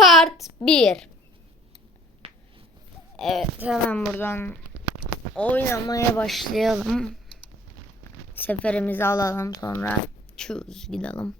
Part 1 Evet hemen buradan oynamaya başlayalım. Seferimizi alalım sonra choose gidelim.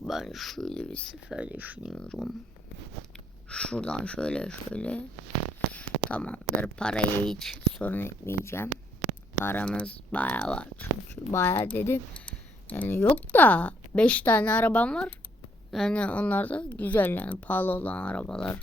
Ben şöyle bir sefer düşünüyorum. Şuradan şöyle şöyle. Tamamdır. Parayı hiç sorun etmeyeceğim. Paramız bayağı var çünkü bayağı dedim. Yani yok da 5 tane arabam var. Yani onlar da güzel yani pahalı olan arabalar.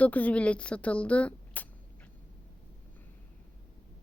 9 bilet satıldı.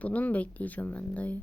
Bunu mu bekleyeceğim ben dayı?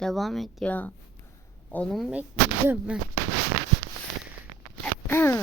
Devam et ya. Onu mu bekleyeceğim ben?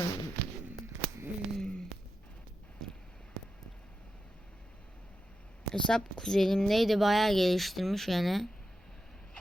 Hesap kuzenimdeydi bayağı geliştirmiş yani.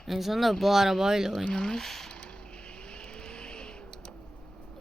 En sonunda bu arabayla oynamış.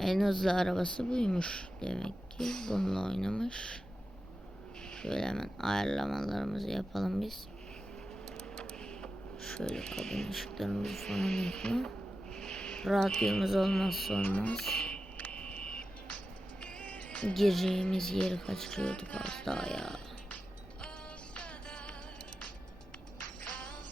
En hızlı arabası buymuş demek ki. Bununla oynamış. Şöyle hemen ayarlamalarımızı yapalım biz. Şöyle kabin ışıklarımızı falan yapalım. Radyomuz olmazsa olmaz. Gireceğimiz yeri kaçırıyorduk az daha ya.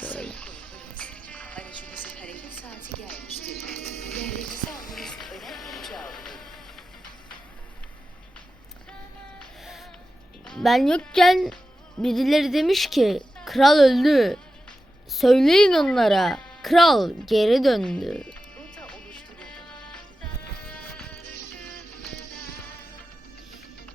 Şöyle. Ben yokken birileri demiş ki kral öldü. Söyleyin onlara. Kral geri döndü.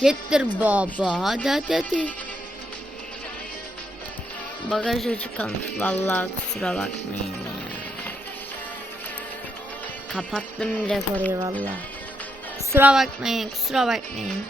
Getir baba hadi hadi hadi. Bagaj açık vallahi kusura bakmayın ya. Kapattım rekoru vallahi. Kusura bakmayın kusura bakmayın.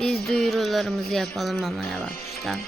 Biz duyurularımızı yapalım ama yavaştan.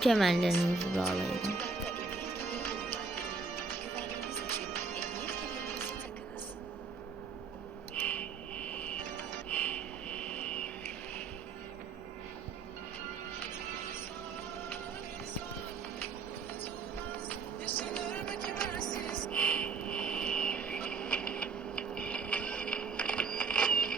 Kemerlerimizi bağlayalım.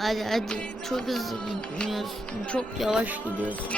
Hadi hadi çok hızlı gitmiyorsun. Çok yavaş gidiyorsun.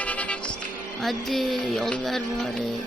Hadi yol ver bari.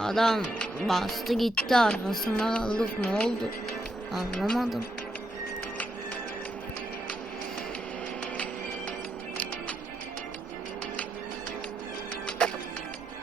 Adam bastı gitti arkasından aldık ne oldu? Anlamadım.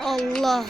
Allah.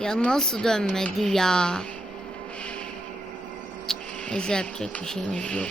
Ya nasıl dönmedi ya? Neyse yapacak bir şeyimiz yok.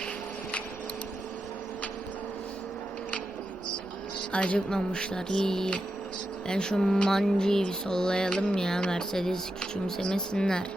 Acıkmamışlar iyi iyi. Ben şu mancıyı bir sollayalım ya Mercedes küçümsemesinler.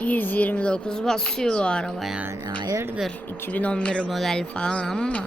129 basıyor bu araba yani hayırdır 2011 model falan ama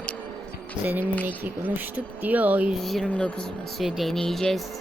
Benimleki konuştuk diyor o 129 basıyor deneyeceğiz.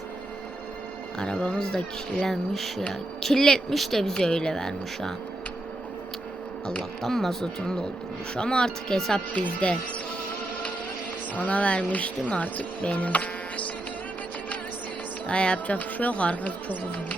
Arabamız da kirlenmiş ya. Kirletmiş de bize öyle vermiş ha. Allah'tan mazotunu doldurmuş ama artık hesap bizde. Ona vermiştim artık benim. Daha yapacak bir şey yok arkası çok uzun.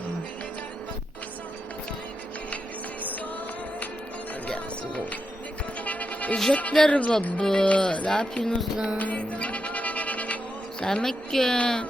Jetler baba. Ne yapıyorsunuz lan? Selamünaleyküm.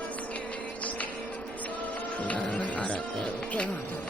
Şuradan hemen aratlayalım kenardan.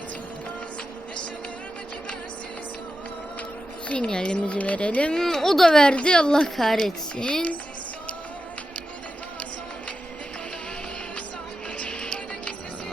Sinyalimizi verelim. O da verdi. Allah kahretsin.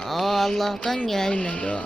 Aa, Allah'tan gelmedi o.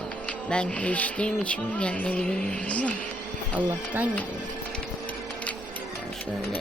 Ben geçtiğim için gelmedi bilmiyorum ama Allah'tan geldi. Yani şöyle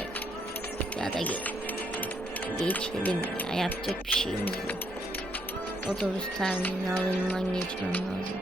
ya da ge- geçelim ya yapacak bir şeyimiz yok. otobüs terminalından geçmem lazım.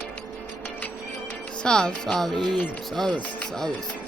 Sağ ol, sağ ol, iyiyim. Sağ olasın, sağ olasın.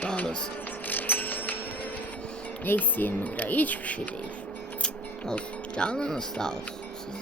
Sağ olasın. Eksi 20 lira hiçbir şey değil. Olsun, canınız sağ olsun siz.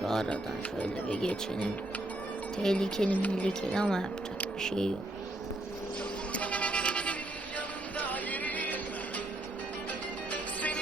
Şu aradan şöyle bir geçelim. Tehlikeli tehlikeli ama yapacak bir şey yok.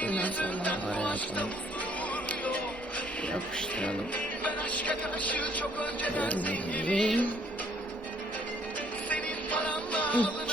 Şundan sonra oraya yapalım. Yapıştıralım.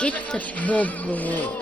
Ciddir bobo.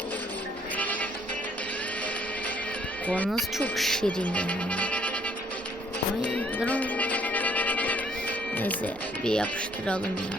Kornası çok şirin ya. Ay. Neyse bir yapıştıralım ya.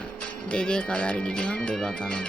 Dediği kadar gidiyorum bir bakalım.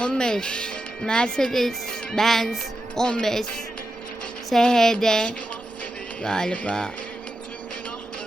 15 Mercedes Benz 15 SHD galiba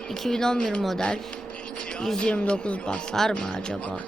2011 model 129 basar mı acaba?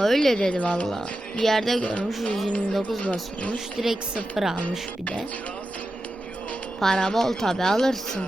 Öyle dedi valla. Bir yerde görmüş 129 basıyormuş. Direkt sıfır almış bir de. Para bol tabi alırsın.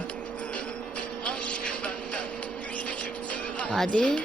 Hadi.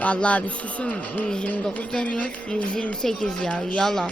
Vallahi bir susun 129 deniyor 128 ya yalan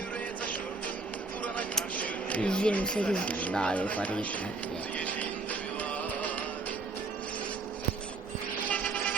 128 daha yukarı gitmez ya.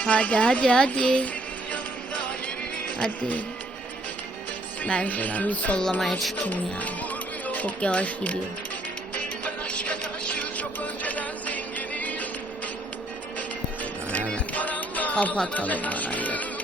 Hadi hadi hadi. Hadi. Ben şuradan bir sollamaya çıkayım ya. Çok yavaş gidiyor. Kapatalım arayı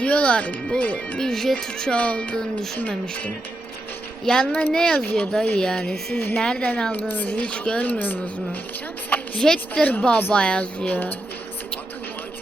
Diyorlar bu bir jet uçağı olduğunu düşünmemiştim. Yanına ne yazıyor dayı yani? Siz nereden aldığınızı hiç görmüyorsunuz mu? Jettir baba yazıyor.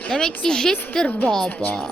Demek ki jettir baba.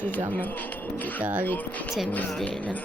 Şu camı bir daha bir temizleyelim.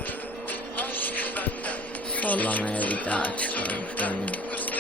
Sollamaya bir daha çıkalım şöyle.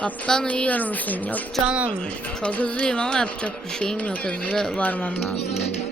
Kaptan uyuyor musun? Yok canım. Çok hızlıyım ama yapacak bir şeyim yok. Hızlı varmam lazım benim.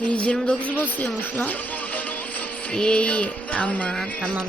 ...129 basıyormuş lan. İyi iyi. Aman tamam.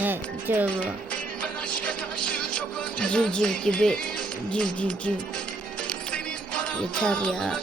Ne diyor bu? Civciv gibi civciv civ. Yeter ya.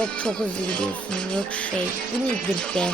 Yok çok hızlı gidiyorsun. Yok şey. Bu nedir be?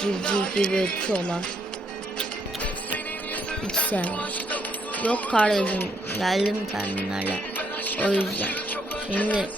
Civciv gibi ötüyorlar. Hiç sevmem. Yok kardeşim. Geldim terminale. O yüzden. Şimdi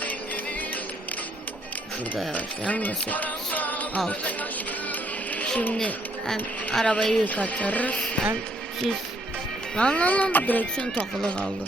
şurada yavaşlayalım sekiz. Alt. Şimdi hem arabayı yıkatırız hem siz lan lan lan direksiyon takılı kaldı.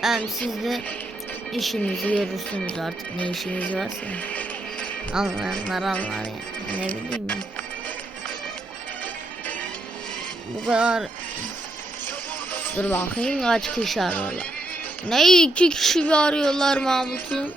Hem siz de işinizi görürsünüz artık ne işiniz varsa. Anlayanlar anlar ya. Ne bileyim ben. Bu kadar Dur bakayım kaç kişi arıyorlar. Ne iki kişi mi arıyorlar Mahmut'un?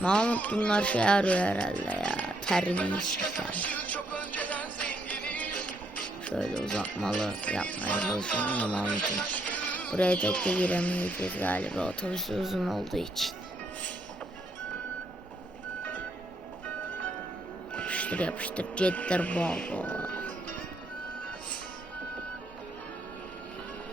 Mahmut bunlar şey arıyor herhalde ya. Terbiyesizler. Şöyle uzatmalı yapmaya çalışıyorum da Mahmut'un. Buraya tek de giremeyeceğiz galiba otobüs uzun olduğu için. Yapıştır yapıştır jetler baba.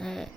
Evet.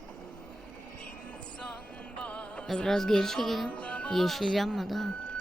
Biraz geri çekelim. Yeşil yanmadı ha.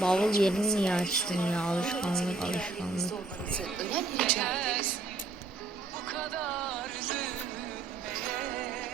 Bavul yerini niye açtın ya? Alışkanlık alışkanlık.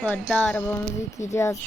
Hadi arabamızı yıkayacağız.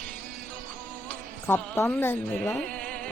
Kaptan da indi lan.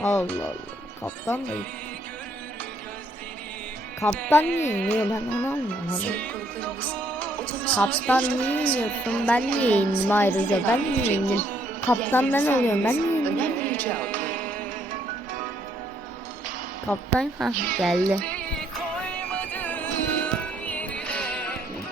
Allah Allah. Kaptan da. Kaptan niye iniyor ben onu anlamadım. Kaptan niye iniyorsun? Ben niye indim ayrıca? Ben niye indim? Kaptan ben oluyorum. Ben niye indim? Kaptan ha geldi.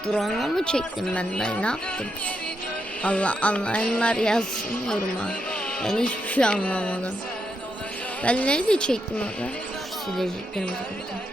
Drone'a mı çektim ben ben ne yaptım? Allah anlayanlar yazsın yoruma. Ben hiçbir şey anlamadım. Ben nerede çektim orada? Sileceklerimizi burada.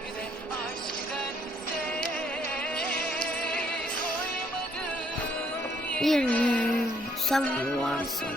Yerine sen varsın.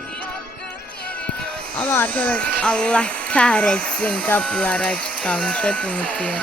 Ama arkadaş Allah kahretsin kapılar açık kalmış hep unutuyor.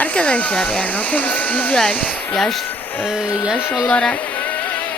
Arkadaşlar yani otobüs güzel yaş e, yaş olarak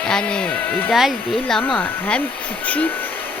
yani ideal değil ama hem küçük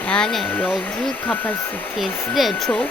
yani yolcu kapasitesi de çok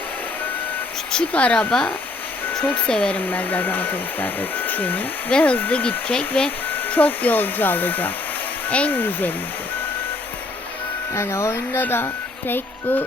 küçük araba çok severim ben zaten otobüslerde küçüğünü ve hızlı gidecek ve çok yolcu alacak en güzeli. Yani oyunda da tek bu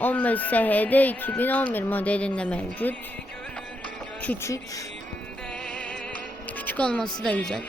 15 SHD 2011 modelinde mevcut. Küçük. Küçük olması da güzel.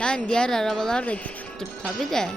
Yani diğer arabalar da küçüktür tabi de.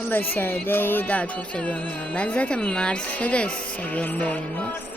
15 SHD'yi daha çok seviyorum yani. Ben zaten Mercedes seviyorum bu oyunu.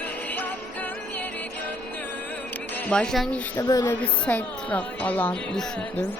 Başlangıçta böyle bir Sentra falan düşündüm.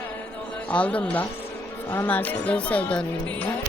Aldım da. Sonra Mercedes'e döndüm yine.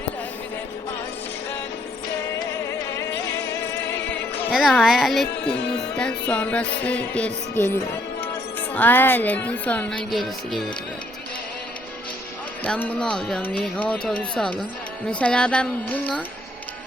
Ya da hayal ettiğinizden sonrası gerisi geliyor. Hayal edin sonra gerisi gelir zaten. Ben bunu alacağım deyin o otobüsü alın. Mesela ben buna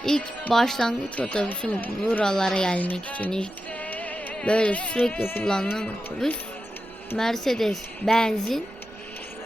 ilk başlangıç otobüsüm buralara gelmek için ilk böyle sürekli kullandığım otobüs Mercedes benzin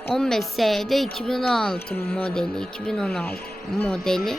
15 SD 2016 modeli 2016 modeli.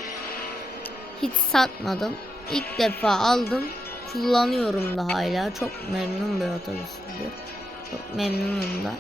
Hiç satmadım. İlk defa aldım. Kullanıyorum da hala. Çok memnun bir otobüsüdür çok memnunum da.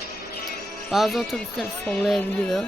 Bazı otobüsler sollayabiliyor.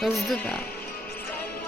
Hızlı da.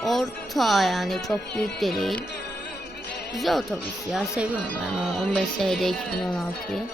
Orta yani çok büyük de değil Güzel otobüs ya seviyorum ben o 15 SD 2016'yı.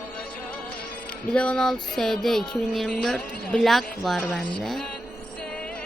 Bir de 16 SD 2024 Black var bende.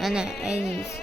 Yani en iyisi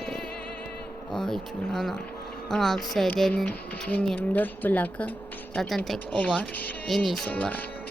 o 2016. 16 SD'nin 2024 Black'ı zaten tek o var en iyisi olarak.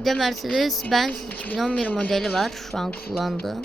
Bir de Mercedes Benz 2011 modeli var şu an kullandığım.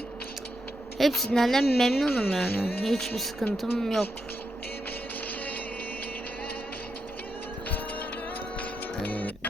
Hepsinden de memnunum yani. Hiçbir sıkıntım yok.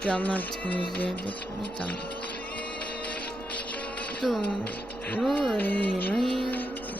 Yani camlar temizledik mi? Tamam. Doğru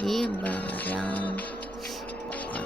bir baran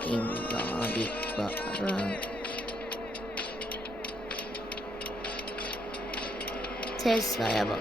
Inda bir baran Tesla'ya bak.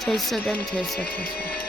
Tesla'dan Tesla Tesla.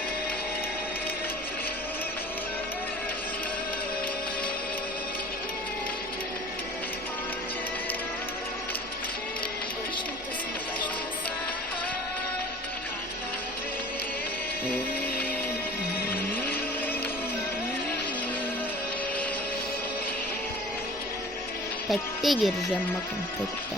Tekte gireceğim bakın tekte.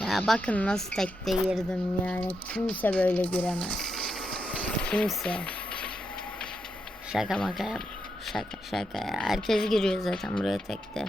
Ya bakın nasıl tekte girdim yani. Kimse böyle giremez. Kimse. Şaka maka yap. Şaka şaka ya. Herkes giriyor zaten buraya tekte.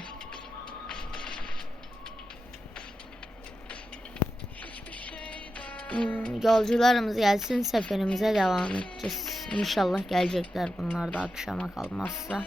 Yolcularımız gelsin seferimize devam edeceğiz. İnşallah gelecekler bunlar da akşama kalmazsa.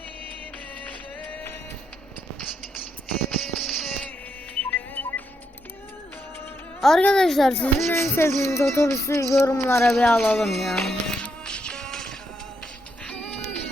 Arkadaşlar sizin en sevdiğiniz otobüsü yorumlara bir alalım ya.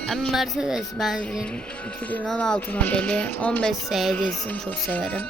Ben Mercedes benzin 2016 modeli 15 SD'sini çok severim.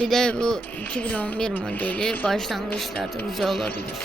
Bir de bu 2011 modeli başlangıçlarda güzel olabilir.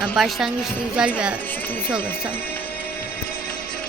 Yani başlangıçta güzel bir otobüs olursa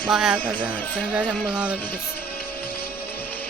bayağı kazanırsın. Zaten bunu alabilirsin.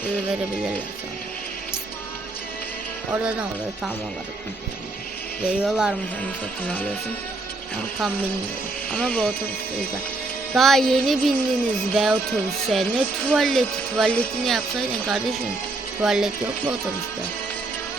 Bizi verebilirler sana. Orada ne oluyor tam olarak bilmiyorum. veriyorlar mı sen satın alıyorsun? Onu tam bilmiyorum. Ama bu otobüs güzel. Daha yeni bindiniz be otobüse. Ne tuvaleti? Tuvaletini yapsaydın kardeşim. Tuvalet yok mu otobüste?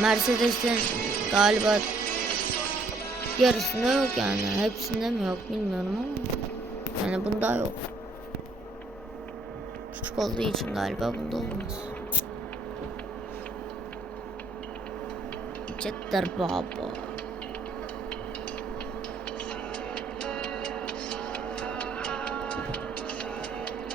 Mercedes'ten galiba yarısında yok yani. Hepsinde mi yok bilmiyorum ama. Yani bunda yok. Küçük olduğu için galiba bunda olmaz. Cetter baba.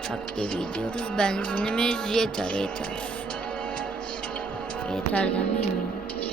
Uçak gibi gidiyoruz. Benzinimiz yeter yeter. Yeter demiyor mu?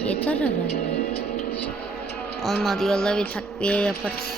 Yeter herhalde. Olmadı yolla bir takviye yaparız.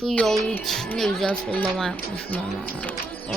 Şu yol içinde güzel sollama yapmışım ama.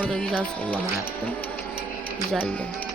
Orada güzel sollama yaptım. Güzeldi.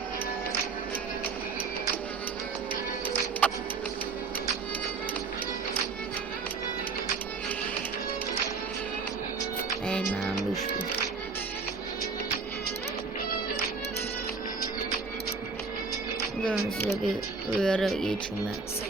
Ben. Konuklarımız,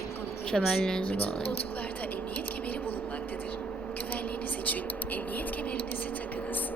Kemerlerinizi bütün bağlayın. koltuklarda emniyet kemeri bulunmaktadır. Güvenliğiniz için emniyet kemerinizi takınız.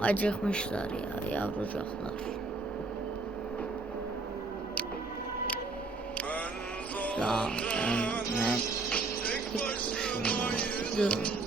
Acıkmışlar ya yavrucaklar. Zaten hep sıkışmadım. Kaçar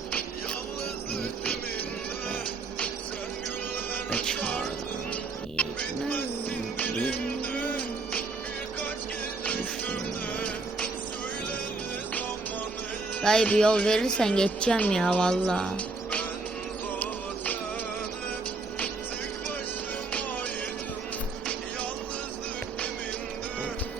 Dayı bir yol verirsen geçeceğim ya vallahi.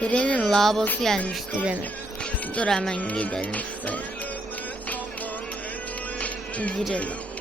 Birinin lavabosu gelmişti demek. Dur hemen gidelim şuraya. Girelim.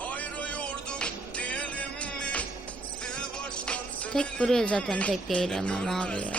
Ayrıyorduk diyelim mi? Sil baştan sev Tek buraya zaten tek değilemem abi ya.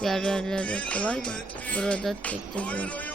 Diğer yerlerde kolay da burada tek de zor.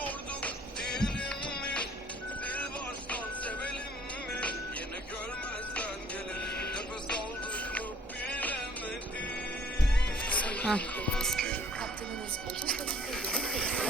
Ayrıyorduk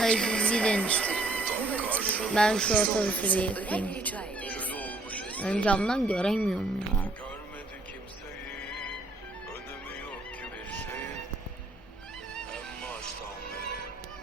Hayır siz gidin. Ben şu otobüsü bir yapayım. Ön camdan göremiyorum ya.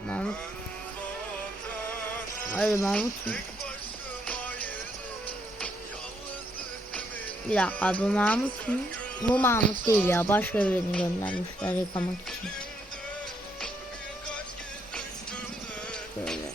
Mahmut. Hadi Mahmut mu? Bir dakika bu Mahmut mu? Bu Mahmut değil ya. Başka birini göndermişler yıkamak için. Böyle.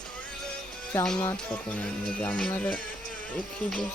Camlar çok önemli. Camları yıkayacağız.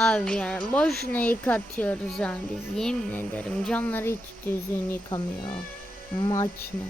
Abi yani boşuna yıkatıyoruz yani biz yemin ederim camları hiç düzgün yıkamıyor makine.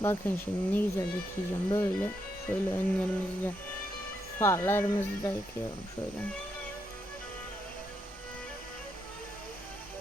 Bakın şimdi ne güzel yıkayacağım böyle şöyle önlerimizde farlarımızı da yıkıyorum şöyle.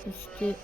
Üstü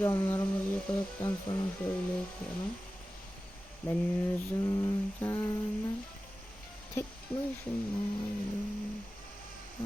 camlarımızı yıkadıktan sonra şöyle yıkıyorum. Ben zaman tek başımaydım. Şu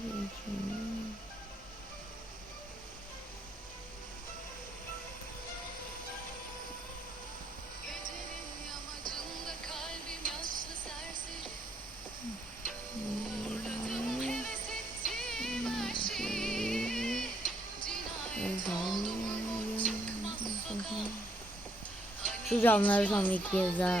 camları son bir kez daha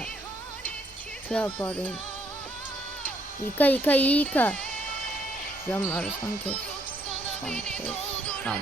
şey yaparım. Yıka yıka iyi yıka. Camları. Son kez. Tamam.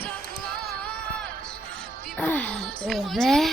Ah, oh be.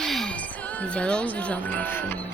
Güzel oldu camlar şimdi.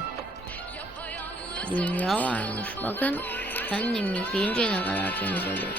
Dünya varmış. Bakın kendim yıkayınca ne kadar temiz oluyor.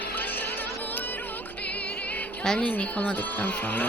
Kendim yıkamadıktan sonra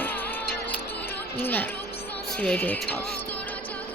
yine sileceğe çalıştım.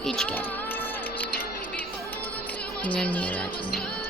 Hiç gerek. Yine niye verdim ya?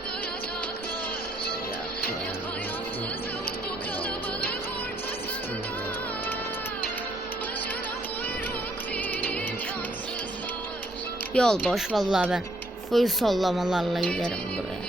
Yol boş vallahi ben. Full sollamalarla giderim buraya.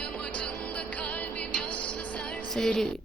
Seri.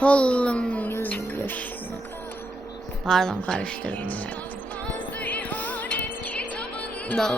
Kolum gözyaşına Pardon karıştırdım ya. Da.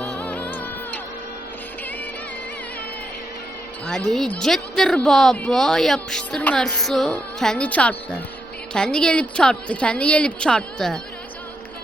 Hadi jettir baba. Yapıştır Mersu. Kendi çarptı Kendi gelip çarptı kendi gelip çarptı.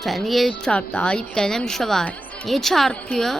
Kendi gelip çarptı ayıp denen bir şey var. Niye çarpıyor?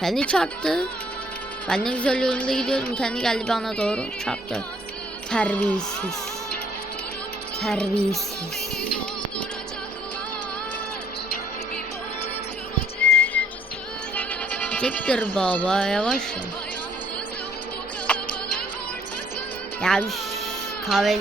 Kendi çarptı. Ben de güzel yolunda gidiyorum. Kendi geldi bana doğru çarptı. Terbiyesiz. Terbiyesiz. Çektir baba yavaş ol. Ya kahve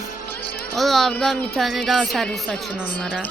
oradan bir tane daha servis açın onlara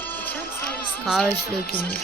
Kahvesi dökülmüş.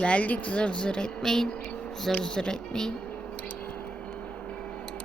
Geldik zır zır etmeyin Zır zır etmeyin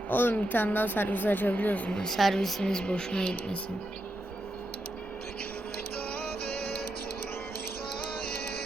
Oğlum bir tane daha servis açabiliyoruz mu? Servisimiz boşuna gitmesin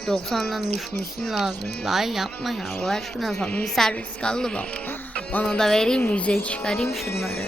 90'dan düşmesini lazım. Lan yapma ya Allah aşkına son bir servis kaldı bak. Onu da vereyim yüzeye çıkarayım şunları.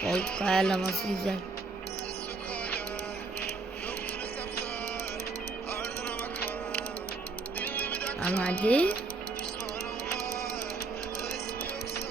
Koltuk ayarlaması güzel. Lan hadi.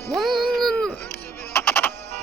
Bunun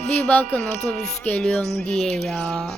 bir bakın otobüs geliyor mu diye ya.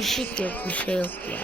Işık yok bir şey yok ya.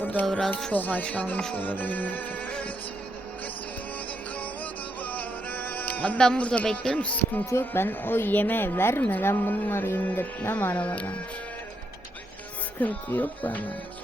Burada biraz çok açılmış olabilir? Abi ben burada beklerim sıkıntı yok. Ben o yemeği vermeden bunları indirtmem arabadan. Sıkıntı yok bana.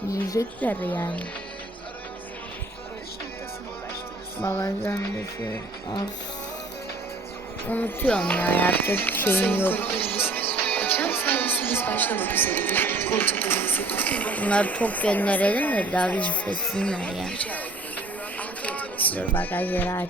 Yiyecekler yani. Bagajdan düşüyor. As. Unutuyorum ya yapacak bir şeyim yok. Bunları çok gönderelim de daha bizi seçsinler ya. Dur bagajları aç.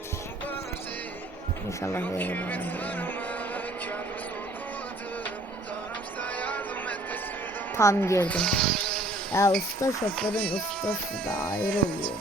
İnşallah verir bana. Tam girdim. Ya usta şoförün ustası da ayrı oluyor.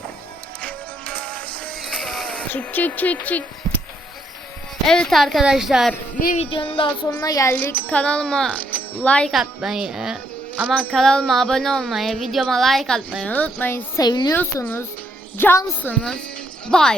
Çık çık çık çık. Evet arkadaşlar bir videonun daha sonuna geldik. Kanalıma like atmayı ama kanalıma abone olmayı, videoma like atmayı unutmayın. Seviliyorsunuz, cansınız. Bye.